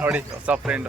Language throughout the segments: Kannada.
ನೋಡಿ, ಹೊಸ ಫ್ರೆಂಡ್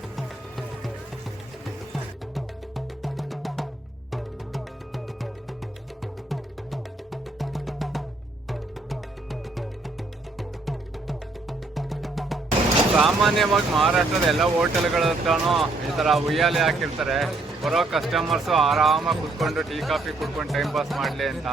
ಸಾಮಾನ್ಯವಾಗಿ ಮಹಾರಾಷ್ಟ್ರದ ಎಲ್ಲ ಹೋಟೆಲ್ಗಳ ಹತ್ರನೂ ಈ ತರ ಉಯ್ಯಾಲೆ ಹಾಕಿರ್ತಾರೆ. ಬರೋ ಕಸ್ಟಮರ್ಸು ಆರಾಮಾಗಿ ಕುತ್ಕೊಂಡು ಟೀ, ಕಾಫಿ ಕುಡ್ಕೊಂಡು ಟೈಮ್ ಪಾಸ್ ಮಾಡ್ಲಿ ಅಂತ.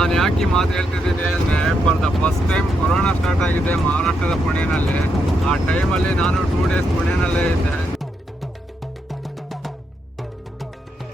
ನಾನು ಯಾಕೆ ಮಾತು ಹೇಳ್ತಿದ್ದೀನಿ ಅಂದರೆ for the first time corona start ಆಗಿದೆ ಮಹಾರಾಷ್ಟ್ರದ ಪುಣೆನಲ್ಲಿ ಆ ಟೈಮಲ್ಲಿ ನಾನು ಟೂ ಡೇಸ್ ಪುಣೆನಲ್ಲೇ ಇದ್ದೆ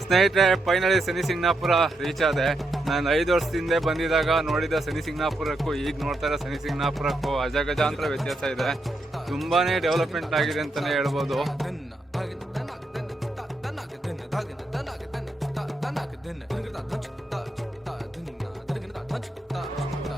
ಸ್ನೇಹಿತರೆ ಫೈನಲಿ ಶನಿ ಸಿಂಗ್ನಾಪುರ ರೀಚ್ ಆದೆ ನಾನು ಐದು ವರ್ಷದಿಂದ ಬಂದಿದ್ದಾಗ ನೋಡಿದ ಶನಿ ಸಿಂಗ್ನಾಪುರಕ್ಕೂ ಈಗ ನೋಡ್ತಾ ಇರೋ ಶನಿ ಸಿಂಗ್ನಾಪುರಕ್ಕೂ ಅಜಗಜಾಂತರ ವ್ಯತ್ಯಾಸ ಇದೆ ತುಂಬಾನೇ ಡೆವಲಪ್ಮೆಂಟ್ ಆಗಿದೆ ಅಂತಲೇ ಹೇಳ್ಬೋದು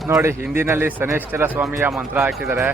ನೋಡಿ, ಹಿಂದಿನಲ್ಲಿ ಶನೇಶ್ವರ ಸ್ವಾಮಿಯ ಮಂತ್ರ ಹಾಕಿದ್ದಾರೆ.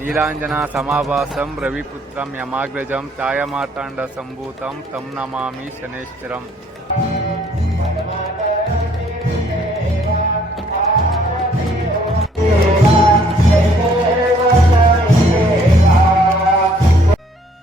ನೀಲಾಂಜನ ಸಮಾಭಾಸಂ ರವಿಪುತ್ರಂ ಯಮಾಗ್ರಜಂ ಛಾಯಮಾರ್ತಾಂಡ ಸಂಭೂತಂ ತಂ ನಮಾಮಿ ಶನೇಶ್ವರಂ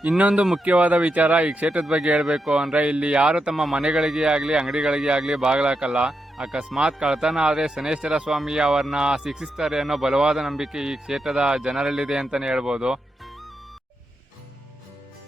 ಇನ್ನೊಂದು ಮುಖ್ಯವಾದ ವಿಚಾರ ಈ ಕ್ಷೇತ್ರದ ಬಗ್ಗೆ ಹೇಳಬೇಕು ಅಂದ್ರೆ ಇಲ್ಲಿ ಯಾರು ತಮ್ಮ ಮನೆಗಳಿಗೆ ಆಗಲಿ ಅಂಗಡಿಗಳಿಗೆ ಆಗಲಿ ಬಾಗಿಲಾಕಲ್ಲ ಅಕಸ್ಮಾತ್ ಕಳ್ತನ ಆದರೆ ಶನೇಶ್ವರ ಸ್ವಾಮಿ ಅವರನ್ನ ಶಿಕ್ಷಿಸ್ತಾರೆ ಅನ್ನೋ ಬಲವಾದ ನಂಬಿಕೆ ಈ ಕ್ಷೇತ್ರದ ಜನರಲ್ಲಿದೆ ಅಂತಲೇ ಹೇಳ್ಬೋದು.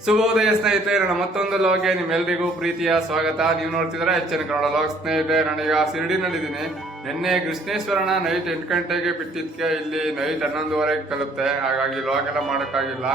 ಶುಭೋದಯ ಸ್ನೇಹಿತರೆ ಮತ್ತೊಂದು ಲೋಗೆ ನಿಮ್ಮೆಲ್ಲರಿಗೂ ಪ್ರೀತಿಯ ಸ್ವಾಗತ. ನೀವು ನೋಡ್ತಿದ್ರೆ ಹೆಚ್ಚಿನ ಕನ್ನಡ ಲಾಗ್ ಸ್ನೇಹಿತರೆ ನಾನೀಗ ಶಿರಡಿನಲ್ಲಿದ್ದೀನಿ. ನಿನ್ನೆ ಕೃಷ್ಣೇಶ್ವರನ ನೈಟ್ ಎಂಟು ಗಂಟೆಗೆ ಬಿಟ್ಟಿದ್ಕೆ ಇಲ್ಲಿ ನೈಟ್ ಹನ್ನೊಂದುವರೆಗೆ ತಲುಪುತ್ತೆ ಹಾಗಾಗಿ ಲಾಗ್ ಎಲ್ಲ ಮಾಡೋಕ್ಕಾಗಿಲ್ಲ.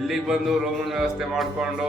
ಇಲ್ಲಿಗೆ ಬಂದು ರೂಮಿನ ವ್ಯವಸ್ಥೆ ಮಾಡಿಕೊಂಡು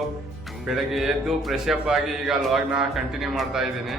ಬೆಳಗ್ಗೆ ಎದ್ದು ಫ್ರೆಶ್ ಅಪ್ ಆಗಿ ಈಗ ಲಾಗ್ನ ಕಂಟಿನ್ಯೂ ಮಾಡ್ತಾ ಇದ್ದೀನಿ.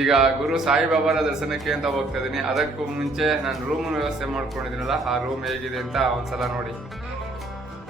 ಈಗ ಗುರು ಸಾಯಿಬಾಬಾರ ದರ್ಶನಕ್ಕೆ ಅಂತ ಹೋಗ್ತಾ ಇದ್ದೀನಿ ಅದಕ್ಕೂ ಮುಂಚೆ ನಾನು ರೂಮ್ ವ್ಯವಸ್ಥೆ ಮಾಡ್ಕೊಂಡಿದ್ದೀನಲ್ಲ, ಆ ರೂಮ್ ಹೇಗಿದೆ ಅಂತ ಒಂದ್ಸಲ ನೋಡಿ.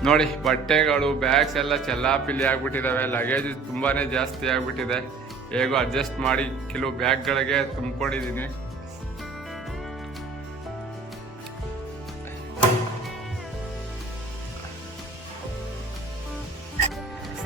ನೋಡಿ, ಬಟ್ಟೆಗಳು ಬ್ಯಾಗ್ಸ್ ಎಲ್ಲ ಚೆಲ್ಲಾಪಿಲ್ಲಿ ಆಗ್ಬಿಟ್ಟಿದಾವೆ. ಲಗೇಜ್ ತುಂಬಾನೇ ಜಾಸ್ತಿ ಆಗ್ಬಿಟ್ಟಿದೆ. ಹೇಗೋ ಅಡ್ಜಸ್ಟ್ ಮಾಡಿ, ಕೆಲವು ಬ್ಯಾಗ್ಗಳಿಗೆ ತುಂಬಿಕೊಂಡಿದ್ದೀನಿ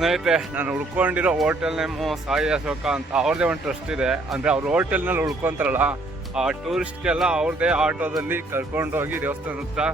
ಸ್ನೇಹಿತರೆ, ನಾನು ಉಳ್ಕೊಂಡಿರೋ ಹೋಟೆಲ್ ನೇಮು, ಸಾಯಿ ಅಶೋಕ ಅಂತ ಅವ್ರದ್ದೇ ಒಂದು ಟ್ರಸ್ಟ್ ಇದೆ. ಅಂದರೆ ಅವ್ರ ಹೋಟೆಲ್ನಲ್ಲಿ ಉಳ್ಕೊಂತಾರಲ್ಲ, ಆ ಟೂರಿಸ್ಟ್ಗೆಲ್ಲ ಅವ್ರದ್ದೇ ಆಟೋದಲ್ಲಿ ಕರ್ಕೊಂಡೋಗಿ ದೇವಸ್ಥಾನ ಹತ್ರ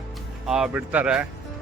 ಬಿಡ್ತಾರೆ.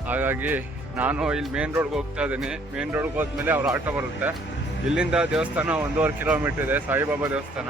ಹಾಗಾಗಿ ನಾನು ಇಲ್ಲಿ ಮೇನ್ ರೋಡ್ಗೆ ಹೋಗ್ತಾ ಇದ್ದೀನಿ. ಮೇನ್ ರೋಡ್ಗೆ ಹೋದ್ಮೇಲೆ ಅವ್ರ ಆಟೋ ಬರುತ್ತೆ. ಇಲ್ಲಿಂದ ದೇವಸ್ಥಾನ ಒಂದೂವರೆ ಕಿಲೋಮೀಟರ್ ಇದೆ, ಸಾಯಿಬಾಬಾ ದೇವಸ್ಥಾನ.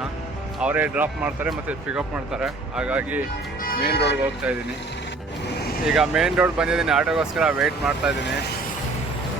ಅವರೇ ಡ್ರಾಪ್ ಮಾಡ್ತಾರೆ ಮತ್ತು ಪಿಕಪ್ ಮಾಡ್ತಾರೆ. ಹಾಗಾಗಿ ಮೇನ್ ರೋಡ್ಗೆ ಹೋಗ್ತಾ ಇದ್ದೀನಿ. ಈಗ ಮೇನ್ ರೋಡ್ ಬಂದಿದ್ದೀನಿ, ಆಟೋಗೋಸ್ಕರ ವೆಯ್ಟ್ ಮಾಡ್ತಾ ಇದ್ದೀನಿ.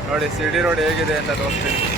ನೋಡಿ ಸಿಡಿ ರೋಡ್ ಹೇಗಿದೆ ಅಂತ ತೋರಿಸ್ತೀನಿ.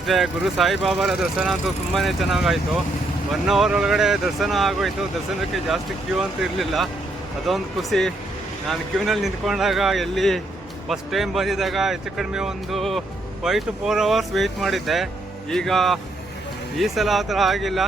ಸ್ನೇಹಿತರೆ ಗುರು ಸಾಯಿಬಾಬಾರ ದರ್ಶನ ಅಂತೂ ತುಂಬಾ ಚೆನ್ನಾಗಾಯಿತು. ಒನ್ ಅವರ್ ಒಳಗಡೆ ದರ್ಶನ ಆಗೋಯ್ತು. ದರ್ಶನಕ್ಕೆ ಜಾಸ್ತಿ ಕ್ಯೂ ಅಂತ ಇರಲಿಲ್ಲ. ಅದೊಂದು ಖುಷಿ. ನಾನು ಕ್ಯೂನಲ್ಲಿ ನಿಂತ್ಕೊಂಡಾಗ ಎಲ್ಲಿ ಫಸ್ಟ್ ಟೈಮ್ ಬಂದಿದ್ದಾಗ ಹೆಚ್ಚು ಕಡಿಮೆ ಒಂದು five to four hours wait ಮಾಡಿದ್ದೆ. ಈಗ ಈ ಸಲ ಆ ಥರ ಆಗಿಲ್ಲ.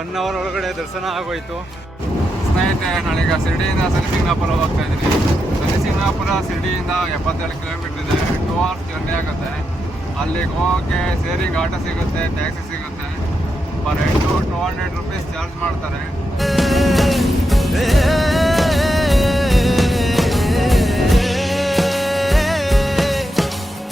ಒನ್ ಅವರ್ ಒಳಗಡೆ ದರ್ಶನ ಆಗೋಯ್ತು. ಸ್ನೇಹಿತರೆ, ನಾನೀಗ ಶಿರ್ಡಿಯಿಂದ ಸನಿಸಿಂಗಾಪುರ ಹೋಗ್ತಾ ಇದ್ದೀನಿ. ಸನಿಸಿಂಗಾಪುರ ಶಿರ್ಡಿಯಿಂದ ಎಪ್ಪತ್ತೇಳು ಕಿಲೋಮೀಟರ್ ಇದೆ. ಟೂ ಅವರ್ಸ್ ಜರ್ನಿ ಆಗುತ್ತೆ. ಅಲ್ಲಿಗೆ ಹೋಗೋಕ್ಕೆ ಸೇರಿಂಗ್ ಆಟೋ ಸಿಗುತ್ತೆ ಟ್ಯಾಕ್ಸಿ ಸಿಗುತ್ತೆ. Per head to two hundred rupees charge ಮಾಡ್ತಾರೆ.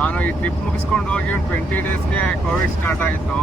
ನಾನು ಈ ಟ್ರಿಪ್ ಮುಗಿಸ್ಕೊಂಡು ಹೋಗಿ ಒಂದು ಟ್ವೆಂಟಿ ಡೇಸ್ಗೆ ಕೋವಿಡ್ ಸ್ಟಾರ್ಟ್ ಆಯಿತು.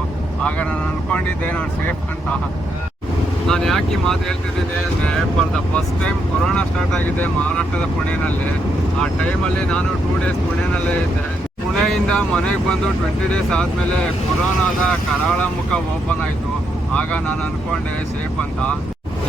ಆಗ ನಾನು ಅನ್ಕೊಂಡಿದ್ದೆ ನಾನು ಸೇಫ್ ಅಂತ. ನಾನು ಯಾಕೆ ಈ ಮಾತು ಹೇಳ್ತಿದ್ದೀನಿ ಅಂದರೆ for the first time corona start ಆಗಿದೆ ಮಹಾರಾಷ್ಟ್ರದ ಪುಣೆನಲ್ಲಿ. ಆ ಟೈಮಲ್ಲಿ ನಾನು ಟೂ ಡೇಸ್ ಪುಣೆನಲ್ಲೇ ಇದ್ದೆ. ಪುಣೆಯಿಂದ ಮನೆಗೆ ಬಂದು ಟ್ವೆಂಟಿ ಡೇಸ್ ಆದಮೇಲೆ ಕೊರೋನಾದ ಕರಾಳ ಮುಖ ಓಪನ್ ಆಯಿತು. ಆಗ ನಾನು ಅನ್ಕೊಂಡೆ ಸೇಫ್ ಅಂತ.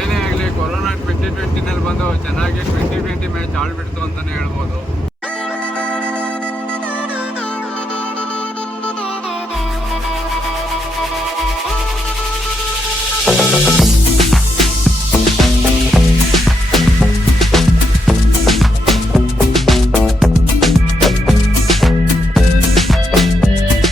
ಏನೇ ಆಗಲಿ ಕೊರೋನಾ ಟ್ವೆಂಟಿ ಟ್ವೆಂಟಿನಲ್ಲಿ ಬಂದು ಚೆನ್ನಾಗಿ ಟ್ವೆಂಟಿ ಟ್ವೆಂಟಿ ಮ್ಯಾಚ್ ಆಡ್ಬಿಡ್ತು ಅಂತಲೇ ಹೇಳ್ಬೋದು.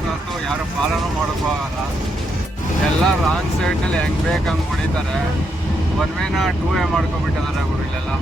ರೂಲ್ಸ್ನಂತೂ ಯಾರು ಫಾಲೋನೂ ಮಾಡೋಕ್ಕಾಗಲ್ಲ ಎಲ್ಲ ರಾಂಗ್ ಸೈಡ್ನಲ್ಲಿ ಹೆಂಗೆ ಬೇಕು ಹಂಗೆ ಹೊಡಿತಾರೆ ಒನ್ ವೇನ ಟೂ ವೇ ಮಾಡ್ಕೊಂಡ್ಬಿಟ್ಟಿದ್ದಾರೆ ಗುರು ಇಲ್ಲೆಲ್ಲ.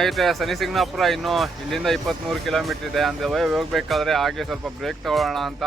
ಸ್ನೇಹಿತರೆ ಶನಿಸಿಂಗ್ನಾಪುರ ಇನ್ನು ಇಲ್ಲಿಂದ ಇಪ್ಪತ್ತ್ಮೂರು ಕಿಲೋಮೀಟರ್ ಇದೆ. ಅಂದರೆ ವೈ ಹೋಗ್ಬೇಕಾದ್ರೆ ಹಾಗೆ ಸ್ವಲ್ಪ ಬ್ರೇಕ್ ತಗೊಳ್ಳೋಣ ಅಂತ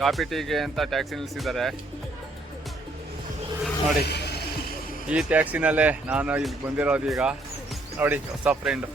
ಕಾಫಿ, ಟೀಗೆ ಅಂತ ಟ್ಯಾಕ್ಸಿ ನಿಲ್ಲಿಸಿದ್ದಾರೆ. ನೋಡಿ, ಈ ಟ್ಯಾಕ್ಸಿನಲ್ಲೇ ನಾನು ಇಲ್ಲಿ ಬಂದಿರೋದು ಈಗ. ನೋಡಿ, ಹೊಸ ಫ್ರೆಂಡು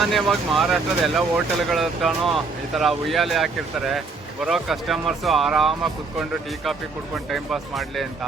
ಸಾಮಾನ್ಯವಾಗಿ ಮಹಾರಾಷ್ಟ್ರದ ಎಲ್ಲ ಹೋಟೆಲ್ಗಳ ಹತ್ರನೂ ಈ ಥರ ಉಯ್ಯಾಲೆ ಹಾಕಿರ್ತಾರೆ. ಬರೋ ಕಸ್ಟಮರ್ಸು ಆರಾಮಾಗಿ ಕುತ್ಕೊಂಡು ಟೀ, ಕಾಫಿ ಕುಡ್ಕೊಂಡು ಟೈಮ್ ಪಾಸ್ ಮಾಡಲಿ ಅಂತ.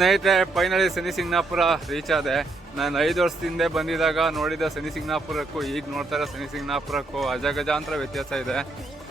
ಸ್ನೇಹಿತರೆ ಫೈನಲಿ ಸಿಂಗ್ನಾಪುರ ರೀಚ್ ಆದೆ. ನಾನು ಐದು ವರ್ಷದಿಂದ ಬಂದಿದ್ದಾಗ ನೋಡಿದ ಸಿಂಗ್ನಾಪುರಕ್ಕೂ ಈಗ ನೋಡ್ತಾ ಇರೋ ಸಿಂಗ್ನಾಪುರಕ್ಕೂ ಅಜಗಜಾಂತರ ವ್ಯತ್ಯಾಸ ಇದೆ.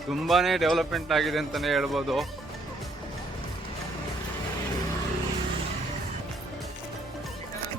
ತುಂಬಾ ಡೆವಲಪ್ಮೆಂಟ್ ಆಗಿದೆ ಅಂತಲೇ ಹೇಳ್ಬೋದು.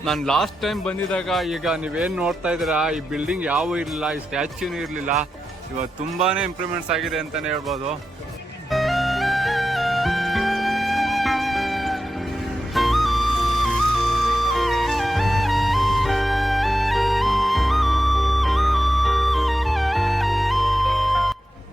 ನಾನು ಲಾಸ್ಟ್ ಟೈಮ್ ಬಂದಿದ್ದಾಗ ಈಗ ನೀವೇನು ನೋಡ್ತಾ ಇದ್ದೀರಾ? ಈ ಬಿಲ್ಡಿಂಗ್ ಯಾವೂ ಇರಲಿಲ್ಲ, ಈ ಸ್ಟ್ಯಾಚ್ಯೂನೂ ಇರಲಿಲ್ಲ. ಇವತ್ತು ತುಂಬಾ ಇಂಪ್ರೂವ್ಮೆಂಟ್ಸ್ ಆಗಿದೆ ಅಂತಲೇ ಹೇಳ್ಬೋದು.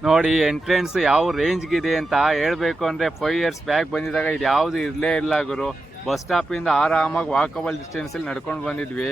ನೋಡಿ ಎಂಟ್ರೆನ್ಸ್ ಯಾವ ರೇಂಜ್ಗಿದೆ ಅಂತ ಹೇಳಬೇಕು ಅಂದರೆ ಫೈವ್ ಇಯರ್ಸ್ ಬ್ಯಾಕ್ ಬಂದಿದ್ದಾಗ ಇದು ಯಾವುದು ಇರಲೇ ಇಲ್ಲ ಗುರು. ಬಸ್ ಸ್ಟಾಪಿಂದ ಆರಾಮಾಗಿ ವಾಕಬಲ್ ಡಿಸ್ಟೆನ್ಸಲ್ಲಿ ನಡ್ಕೊಂಡು ಬಂದಿದ್ವಿ.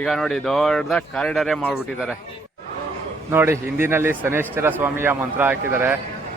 ಈಗ ನೋಡಿ ದೊಡ್ಡದಾಗಿ ಕಾರಿಡಾರೇ ಮಾಡಿಬಿಟ್ಟಿದ್ದಾರೆ. ನೋಡಿ, ಹಿಂದಿನಲ್ಲಿ ಶನೇಶ್ವರ ಸ್ವಾಮಿಯ ಮಂತ್ರ ಹಾಕಿದ್ದಾರೆ.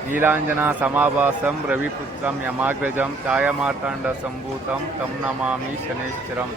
ನೀಲಾಂಜನ ಸಮಾಭಾಸಂ ರವಿಪುತ್ರಂ ಯಮಾಗ್ರಜಂ ಛಾಯಾಮಾರ್ತಾಂಡ ಸಂಭೂತಂ ತಂ ನಮಾಮಿ ಶನೇಶ್ವರಂ.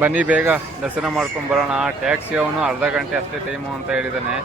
ಬನ್ನಿ, ಬೇಗ ದರ್ಶನ ಮಾಡ್ಕೊಂಡು ಬರೋಣ. ಟ್ಯಾಕ್ಸಿ ಅವನು ಅರ್ಧ ಗಂಟೆ ಅಷ್ಟೇ ಟೈಮು ಅಂತ ಹೇಳಿದ್ದಾನೆ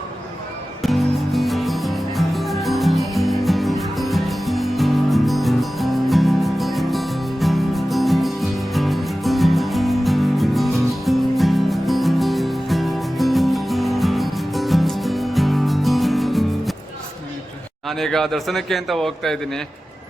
ನಾನೀಗ ದರ್ಶನಕ್ಕೆ ಅಂತ ಹೋಗ್ತಾ ಇದ್ದೀನಿ.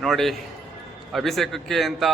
ನೋಡಿ, ಅಭಿಷೇಕಕ್ಕೆ ಅಂತ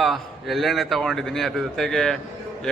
ಎಳ್ಳೆಣ್ಣೆ ತಗೊಂಡಿದ್ದೀನಿ. ಅದ್ರ ಜೊತೆಗೆ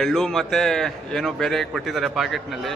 ಎಳ್ಳು ಮತ್ತು ಏನೋ ಬೇರೆ ಕೊಟ್ಟಿದ್ದಾರೆ ಪಾಕೆಟ್ನಲ್ಲಿ.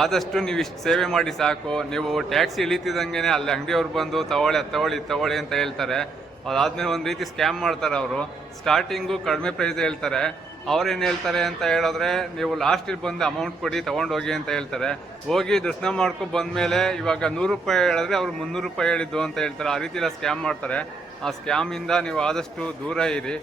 ಆದಷ್ಟು ನೀವು ಇಷ್ಟು ಸೇವೆ ಮಾಡಿ ಸಾಕು. ನೀವು ಟ್ಯಾಕ್ಸಿ ಇಳಿತಿದ್ದಂಗೆ ಅಲ್ಲಿ ಅಂಗಡಿಯವ್ರು ಬಂದು ತಗೊಳ್ಳಿ ತಗೊಳ್ಳಿ ತಗೊಳ್ಳಿ ಅಂತ ಹೇಳ್ತಾರೆ. ಅದಾದ್ಮೇಲೆ ಒಂದು ರೀತಿ ಸ್ಕ್ಯಾಮ್ ಮಾಡ್ತಾರೆ ಅವರು. ಸ್ಟಾರ್ಟಿಂಗು ಕಡಿಮೆ ಪ್ರೈಸ್ ಹೇಳ್ತಾರೆ. ಅವ್ರು ಏನು ಹೇಳ್ತಾರೆ ಅಂತ ಹೇಳಿದ್ರೆ, ನೀವು ಲಾಸ್ಟಿಗೆ ಬಂದು ಅಮೌಂಟ್ ಕೊಡಿ, ತಗೊಂಡೋಗಿ ಅಂತ ಹೇಳ್ತಾರೆ. ಹೋಗಿ ದರ್ಶನ ಮಾಡ್ಕೊಂಡು ಬಂದಮೇಲೆ ಇವಾಗ ನೂರು ರೂಪಾಯಿ ಹೇಳಿದ್ರೆ ಅವ್ರು ಮುನ್ನೂರು ರೂಪಾಯಿ ಹೇಳಿದ್ದು ಅಂತ ಹೇಳ್ತಾರೆ. ಆ ರೀತಿಯೆಲ್ಲ ಸ್ಕ್ಯಾಮ್ ಮಾಡ್ತಾರೆ. ಆ ಸ್ಕ್ಯಾಮಿಂದ ನೀವು ಆದಷ್ಟು ದೂರ ಇರಿ.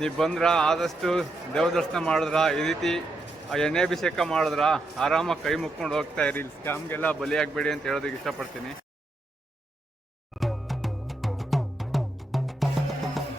ನೀವು ಬಂದ್ರ, ಆದಷ್ಟು ದೇವ ದರ್ಶನ ಮಾಡಿದ್ರ, ಈ ರೀತಿ ಆ ಎಣ್ಣೆ ಅಭಿಷೇಕ ಮಾಡಿದ್ರ, ಆರಾಮಾಗಿ ಕೈ ಮುಕ್ಕೊಂಡು ಹೋಗ್ತಾ ಇರಿ. ಸ್ಕ್ಯಾಮ್ಗೆಲ್ಲ ಬಲಿಯಾಗಬೇಡಿ ಅಂತ ಹೇಳೋದಕ್ಕೆ ಇಷ್ಟಪಡ್ತೀನಿ.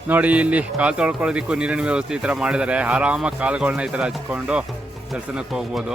ನೋಡಿ, ಇಲ್ಲಿ ಕಾಲು ತೊಳ್ಕೊಳ್ಳೋದಿಕ್ಕೂ ನೀರಿನ ವ್ಯವಸ್ಥೆ ಈ ಥರ ಮಾಡಿದ್ದಾರೆ. ಆರಾಮಾಗಿ ಕಾಲುಗಳನ್ನ ಈ ಥರ ಹಚ್ಕೊಂಡು ದರ್ಶನಕ್ಕೆ ಹೋಗ್ಬೋದು.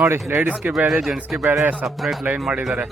ನೋಡಿ ಲೇಡೀಸ್ಗೆ ಬೇರೆ ಜೆಂಟ್ಸ್ಗೆ ಬೇರೆ ಸಪ್ರೇಟ್ ಲೈನ್ ಮಾಡಿದ್ದಾರೆ.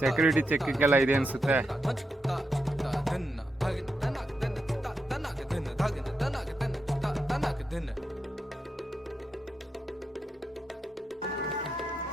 ಸೆಕ್ಯೂರಿಟಿ ಚೆಕ್ಕಿಂಗ್ ಇದೆ ಅನ್ಸುತ್ತೆ.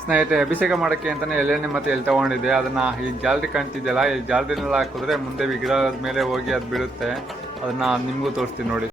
ಸ್ನೇಹಿತರೆ, ಅಭಿಷೇಕ ಮಾಡೋಕ್ಕೆ ಅಂತಲೇ ಎಲೆಣ್ಣೆ ಮತ್ತೆ ಎಲ್ಲಿ ತೊಗೊಂಡಿದ್ದೆ. ಅದನ್ನು ಈ ಜಾಲರಿ ಕಾಣ್ತಿದ್ಯಲ್ಲ, ಈ ಜಾಲರಿನೆಲ್ಲ ಹಾಕಿದ್ರೆ ಮುಂದೆ ವಿಗ್ರಹದ ಮೇಲೆ ಹೋಗಿ ಅದು ಬೀಳುತ್ತೆ. ಅದನ್ನ ನಿಮಗೂ ತೋರಿಸ್ತೀನಿ ನೋಡಿ.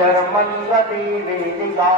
शर्मन्वती वेदिका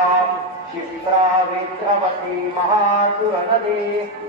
क्षिप्रा विद्रवती महासुरनदी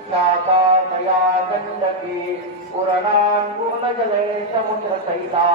शाकातया गण्डकी पुरणान् पूर्णजले समुद्रसहिता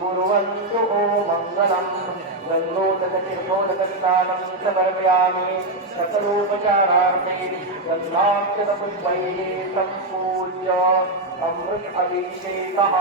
कुर्वन्तु ओ मङ्गलम् गङ्गोदकनिर्मोदकस्नानं समर्पयामि सकलोपचारार्थे गन्धाक्षरपुष्पैः सम्पूज्य अमृत अभिषेकः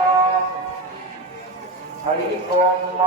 हरि ओम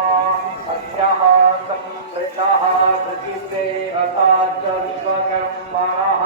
अभ्यः संस्कृतः प्रकृते अथा च विश्वकर्मणः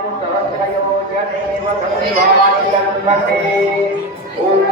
ऐकात्मसहस्रयोजनेव जन्मते ॐ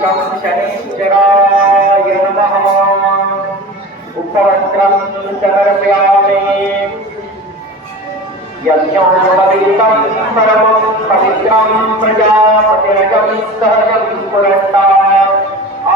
शं शनिश्चराय नमः उपवस्त्रं समर्पयामि यज्ञोपवीतं परमं पवित्रं प्रजापतिरजं सहजं पुरस्ता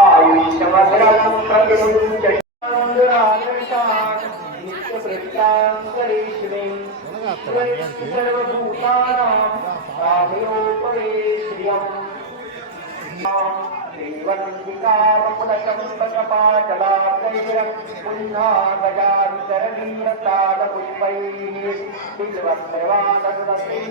आयुष्यमग्रं प्रतिमुच्च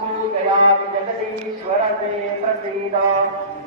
पूजयामि जगदीश्वरते प्रसीद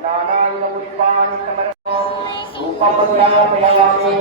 नानायुधपुष्पाणि समर्पयामि रूपमुद्रापयामि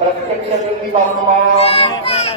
प्रत्यक्षदीपम् अग्निदेवलाम्बालोदेवलामते नमः ज्ञानभूताय विद्महे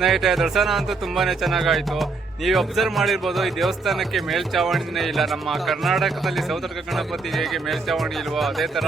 ಸ್ನೇಹಿತರೆ, ದರ್ಶನ ಅಂತೂ ತುಂಬಾನೇ ಚೆನ್ನಾಗಾಯ್ತು. ನೀವು ಅಬ್ಸರ್ವ್ ಮಾಡಿರ್ಬೋದು, ಈ ದೇವಸ್ಥಾನಕ್ಕೆ ಮೇಲ್ಚಾವಣಿನೇ ಇಲ್ಲ. ನಮ್ಮ ಕರ್ನಾಟಕದಲ್ಲಿ ಸೌತರ್ಕ ಗಣಪತಿ ಹೇಗೆ ಮೇಲ್ಚಾವಣಿ ಇಲ್ವೋ? ಅದೇ ತರ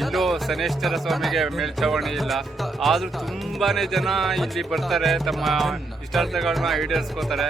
ಇಲ್ಲೂ ಶನೇಶ್ವರ ಸ್ವಾಮಿಗೆ ಮೇಲ್ಚಾವಣಿ ಇಲ್ಲ. ಆದ್ರೂ ತುಂಬಾನೇ ಜನ ಇಲ್ಲಿ ಬರ್ತಾರೆ. ತಮ್ಮ ಇಷ್ಟಾರ್ಥಗಳನ್ನ ಈಡೇರಿಸ್ಕೋತಾರೆ.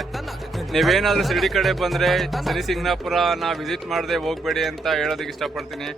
ನೀವೇನಾದ್ರೂ ಶಿರಡಿ ಕಡೆ ಬಂದ್ರೆ ಶನಿಸಿಂಗನಾಪುರ ನಾ ವಿಸಿಟ್ ಮಾಡದೆ ಹೋಗ್ಬೇಡಿ ಅಂತ ಹೇಳೋದಕ್ಕೆ ಇಷ್ಟಪಡ್ತೀನಿ.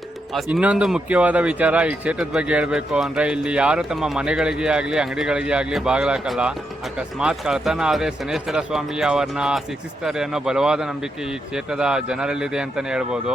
ಇನ್ನೊಂದು ಮುಖ್ಯವಾದ ವಿಚಾರ ಈ ಕ್ಷೇತ್ರದ ಬಗ್ಗೆ ಹೇಳಬೇಕು ಅಂದ್ರೆ ಇಲ್ಲಿ ಯಾರು ತಮ್ಮ ಮನೆಗಳಿಗೆ ಆಗಲಿ, ಅಂಗಡಿಗಳಿಗೆ ಆಗಲಿ ಬಾಗಿಲಾಕಲ್ಲ ಅಕಸ್ಮಾತ್ ಕಳ್ತನ ಆದರೆ ಶನೇಶ್ವರ ಸ್ವಾಮಿ ಅವರನ್ನ ಶಿಕ್ಷಿಸ್ತಾರೆ ಅನ್ನೋ ಬಲವಾದ ನಂಬಿಕೆ ಈ ಕ್ಷೇತ್ರದ ಜನರಲ್ಲಿದೆ ಅಂತಾನೆ ಹೇಳ್ಬೋದು.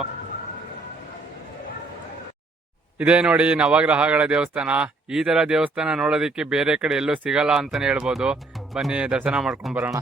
ಇದೇ ನೋಡಿ ನವಗ್ರಹಗಳ ದೇವಸ್ಥಾನ. ಈ ತರ ದೇವಸ್ಥಾನ ನೋಡೋದಕ್ಕೆ ಬೇರೆ ಕಡೆ ಎಲ್ಲೂ ಸಿಗಲ್ಲ ಅಂತಾನೆ ಹೇಳ್ಬೋದು. ಬನ್ನಿ ದರ್ಶನ ಮಾಡ್ಕೊಂಡು ಬರೋಣ.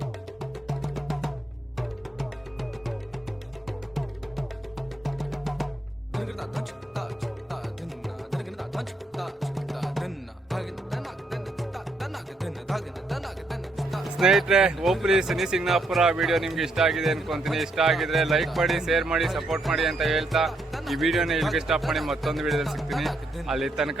ಸ್ನೇಹಿತರೆ ಓಪ್ರಿ ಸಿನಿ ಸಿಂಗ್ನಾಪುರ ವಿಡಿಯೋ ನಿಮ್ಗೆ ಇಷ್ಟ ಆಗಿದೆ ಅನ್ಕೊಂತೀನಿ. ಇಷ್ಟ ಆಗಿದ್ರೆ ಲೈಕ್ ಮಾಡಿ ಶೇರ್ ಮಾಡಿ ಸಪೋರ್ಟ್ ಮಾಡಿ ಅಂತ ಹೇಳ್ತಾ ಈ ವಿಡಿಯೋನ ಇಲ್ಲಿಗೆ ಸ್ಟಾಪ್ ಮಾಡಿ ಮತ್ತೊಂದು ವಿಡಿಯೋದಲ್ಲಿ ಸಿಗ್ತೀನಿ. ಅಲ್ಲಿ ತನಕ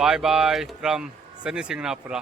ಬಾಯ್ ಬಾಯ್ ಫ್ರಮ್ ಶನಿ ಸಿಂಗ್ನಾಪುರ.